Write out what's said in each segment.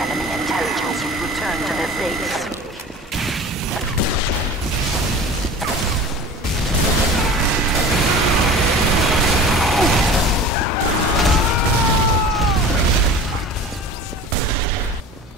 enemy intelligence has returned to their base.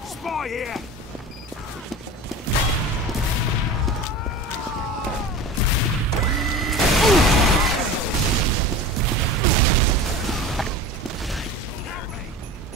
Spy here!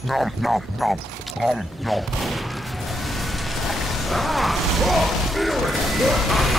Nom, nom, nom, nom, nom. Ah, oh, I'm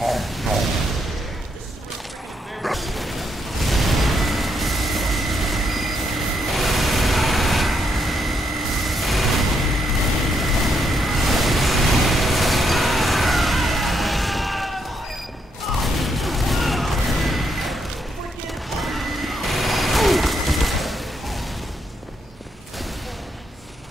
nom, nom,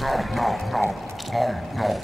Nom, nom, nom, nom, nom.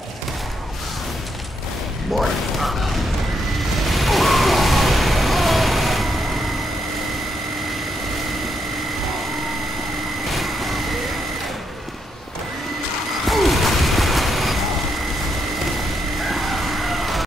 Moist.